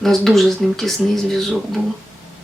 У нас дуже з ним тісний зв'язок був.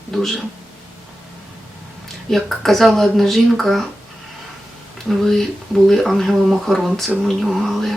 Дуже. Як казала одна жінка, ви були ангелом-охоронцем у нього, але,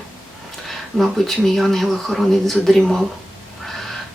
мабуть, мій ангел-охоронець задрімав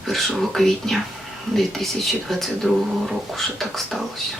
1 квітня 2022 року, що так сталося.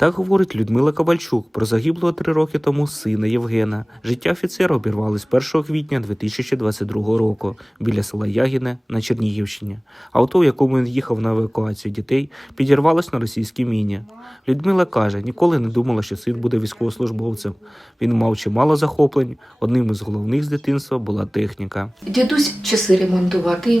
Так говорить Людмила Ковальчук про загиблого три роки тому сина Євгена. Життя офіцера обірвалось 1 квітня 2022 року біля села Ягіне на Чернігівщині. Авто, в якому він їхав на евакуацію дітей, підірвалось на російській міні. Людмила каже, ніколи не думала, що син буде військовослужбовцем. Він мав чимало захоплень. Одним із головних з дитинства була техніка. Дідусь часи ремонтувати, і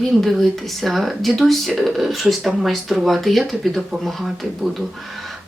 він дивитися. Дідусь е, щось там майструвати, я тобі допомагати буду.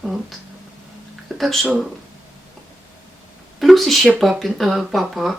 От. Так що плюс ще папін, е, папа.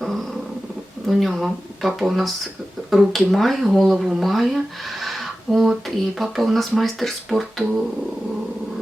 е, У нього папа у нас руки має, голову має. От, і папа у нас майстер спорту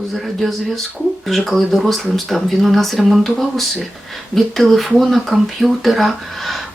з радіозв'язку. Вже коли дорослим став, він у нас ремонтував усе. Від телефона, комп'ютера.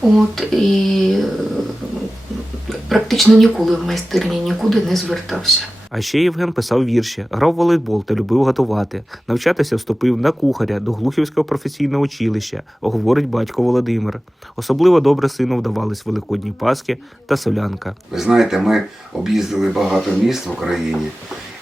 От, і е, практично ніколи в майстерні нікуди не звертався. А ще Євген писав вірші, грав в волейбол та любив готувати. Навчатися вступив на кухаря до Глухівського професійного училища, говорить батько Володимир. Особливо добре сину вдавались великодні паски та солянка. Ви знаєте, ми об'їздили багато міст в Україні,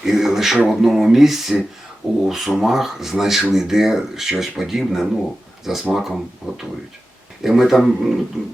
і лише в одному місці у Сумах знайшли, де щось подібне, ну, за смаком готують. І ми там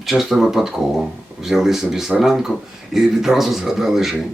часто випадково взяли собі солянку і відразу згадали Женю.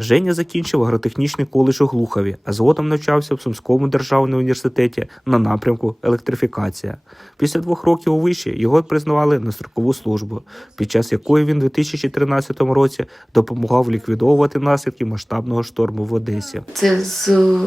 Женя закінчив агротехнічний коледж у Глухові, а згодом навчався в Сумському державному університеті на напрямку електрифікація. Після двох років у виші його признавали на строкову службу, під час якої він у 2013 році допомагав ліквідовувати наслідки масштабного шторму в Одесі. Це з е,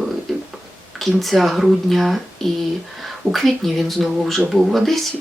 кінця грудня і у квітні він знову вже був в Одесі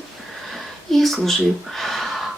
і служив.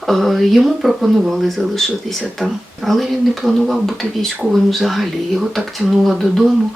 Е, Йому пропонували залишитися там, але він не планував бути військовим взагалі. Його так тягнуло додому.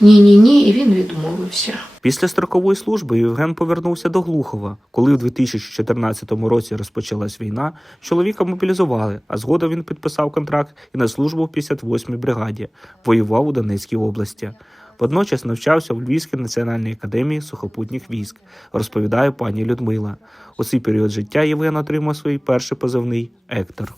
Ні, ні, ні, і він відмовився. Після строкової служби Євген повернувся до Глухова. Коли у 2014 році розпочалась війна, чоловіка мобілізували, а згодом він підписав контракт і на службу в 58-й бригаді, воював у Донецькій області. Водночас навчався в Львівській національній академії сухопутніх військ, розповідає пані Людмила. У цей період життя Євген отримав свій перший позивний Ектор.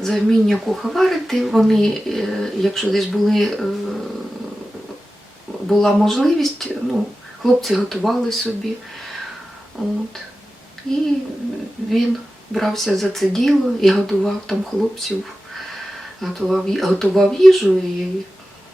За вміння куховарити, вони, е, якщо десь були, е, була можливість, ну, хлопці готували собі. От. І він брався за це діло і готував там хлопців, готував, готував їжу, і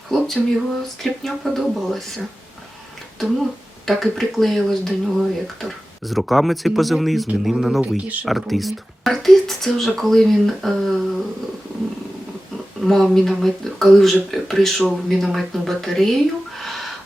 хлопцям його стріпня подобалася. Тому так і приклеїлось до нього Ектор. З роками цей позивний змінив на новий артист. Артист це вже коли він е, мав міномет, коли вже прийшов в мінометну батарею.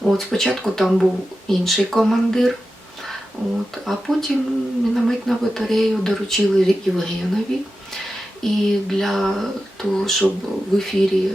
От спочатку там був інший командир, от, а потім мінометну батарею доручили Євгенові. І для того, щоб в ефірі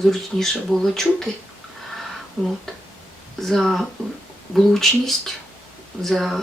зручніше було чути, от, за влучність, за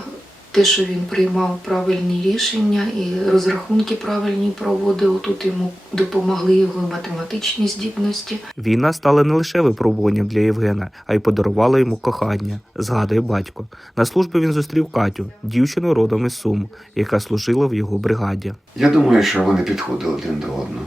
те, що він приймав правильні рішення і розрахунки правильні проводив. Тут йому допомогли його математичні здібності. Війна стала не лише випробуванням для Євгена, а й подарувала йому кохання, згадує батько. На службі він зустрів Катю, дівчину родом із Сум, яка служила в його бригаді. Я думаю, що вони підходили один до одного.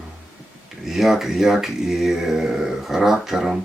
Як, як і е, характером,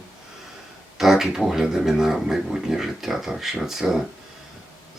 так і поглядами на майбутнє життя. Так що це,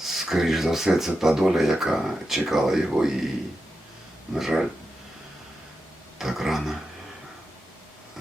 скоріш за все, це та доля, яка чекала його і, на жаль, так рано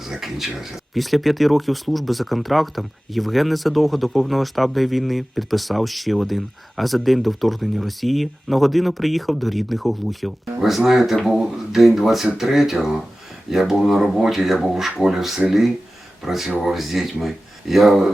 закінчилася. Після п'яти років служби за контрактом Євген незадовго до повномасштабної війни підписав ще один. А за день до вторгнення Росії на годину приїхав до рідних оглухів. Ви знаєте, був день 23-го, я був на роботі, я був у школі в селі, працював з дітьми. Я е,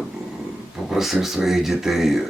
попросив своїх дітей, е,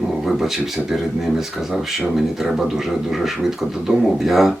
ну, вибачився перед ними, сказав, що мені треба дуже дуже швидко додому. Я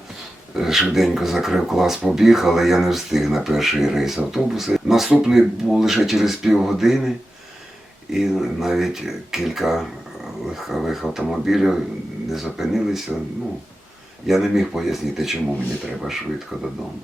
е, швиденько закрив клас, побіг, але я не встиг на перший рейс автобуса. Наступний був лише через півгодини, і навіть кілька легкових автомобілів не зупинилися. Ну, я не міг пояснити, чому мені треба швидко додому.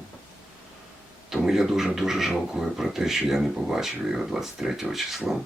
Тому я дуже-дуже жалкую про те, що я не побачив його 23 числа.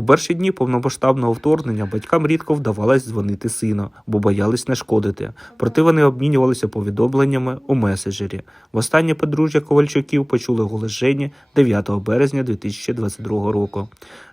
У перші дні повномасштабного вторгнення батькам рідко вдавалось дзвонити сину, бо боялись нашкодити. Проте вони обмінювалися повідомленнями у меседжері. Востаннє подружжя Ковальчуків почули голос Жені 9 березня 2022 року.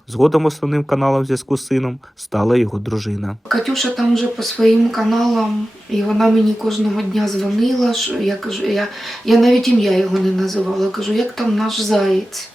Згодом основним каналом зв'язку з сином стала його дружина. Катюша там вже по своїм каналам, і вона мені кожного дня дзвонила. Що я кажу, я, я навіть ім'я його не називала. Кажу, як там наш заєць?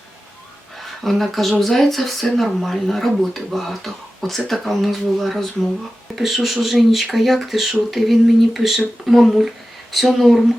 Вона каже, у зайця все нормально, роботи багато. Оце така у нас була розмова. Я пишу, що Женечка, як ти що ти? Він мені пише, мамуль, все норм.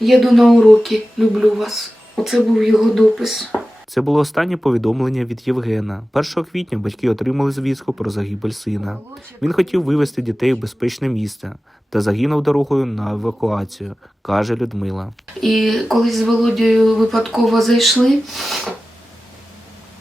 Їду на уроки, люблю вас. Оце був його допис. Це було останнє повідомлення від Євгена. 1 квітня батьки отримали звістку про загибель сина. Він хотів вивезти дітей в безпечне місце та загинув дорогою на евакуацію, каже Людмила. І колись з Володією випадково зайшли.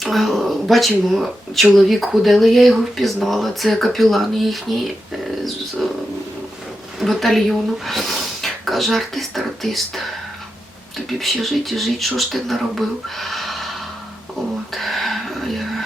Е, Бачимо, чоловік худий, але я його впізнала. Це капелан їхній е, з е, батальйону. Каже, артист, артист. Тобі б ще жити і жити, що ж ти наробив? От. Я-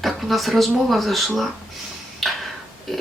Так у нас розмова зайшла.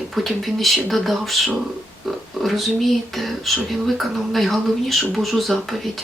Потім він ще додав, що е, розумієте, що він виконав найголовнішу Божу заповідь.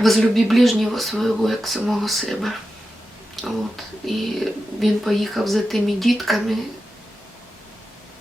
Возлюби ближнього свого як самого себе. От. І він поїхав за тими дітками.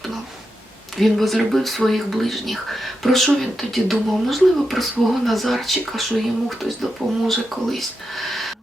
Ну, він возлюбив своїх ближніх. Про що він тоді думав? Можливо, про свого Назарчика, що йому хтось допоможе колись.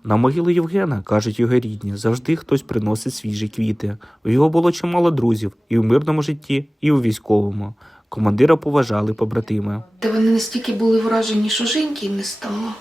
На могилу Євгена, кажуть його рідні, завжди хтось приносить свіжі квіти. У його було чимало друзів і в мирному житті, і у військовому. Командира поважали побратими. Та вони настільки були вражені, що Женьки не стало.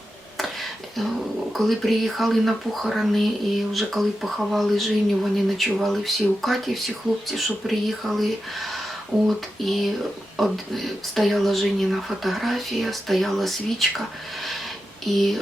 Е, Коли приїхали на похорони, і вже коли поховали Женю, вони ночували всі у Каті, всі хлопці, що приїхали. От, і од- стояла Женіна фотографія, стояла свічка, і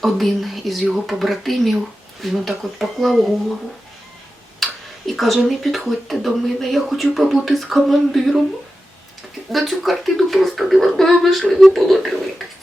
один із його побратимів, він отак от поклав голову і каже, не підходьте до мене, я хочу побути з командиром. На цю картину просто неважливо було дивитися.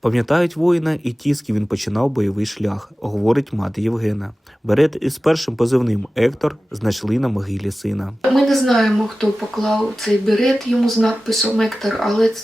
Пам'ятають воїна і ті, з ким він починав бойовий шлях, говорить мати Євгена. Берет із першим позивним Ектор знайшли на могилі сина. Ми не знаємо, хто поклав цей берет йому з надписом Ектор, але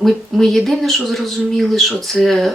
ми, ми єдине, що зрозуміли, що це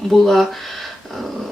була е,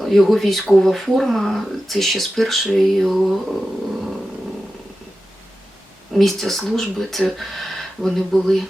його військова форма, це ще з першої його е, місця служби. Це вони були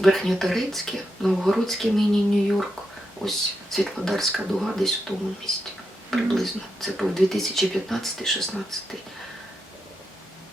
Верхньоторецьке, Новгородське, нині Нью-Йорк. Ось Світлодарська дуга десь в тому місті. Приблизно. Це був 2015-16.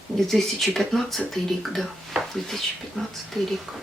2015 рік, да. 2015 рік.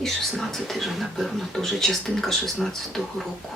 І 16 вже, напевно, теж частинка 16-го року.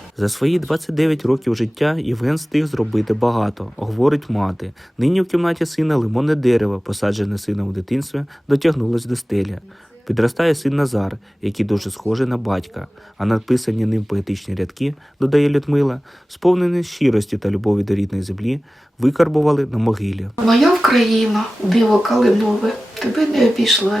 За свої 29 років життя Євген встиг зробити багато, говорить мати. Нині в кімнаті сина лимонне дерево, посаджене сином у дитинстві, дотягнулось до стелі. Підростає син Назар, який дуже схожий на батька, а написані ним поетичні рядки, додає Людмила, сповнені щирості та любові до рідної землі, викарбували на могилі. Моя Україна, диво калинове, тебе не обійшла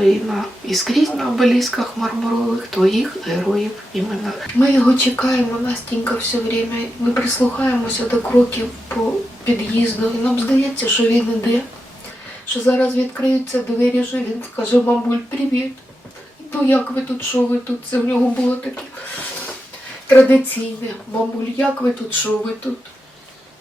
війна. І скрізь на обелісках мармурових твоїх героїв імена. Ми його чекаємо, Настінька, все время. Ми прислухаємося до кроків по під'їзду, і нам здається, що він іде. Що зараз відкриються двері, що він скаже, мамуль, привіт. Ну як ви тут, що ви тут? Це в нього було таке традиційне. Бабуль, як ви тут, що ви тут?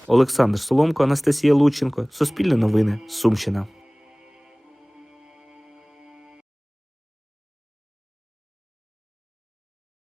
Олександр Соломко, Анастасія Лученко, Суспільне новини, Сумщина.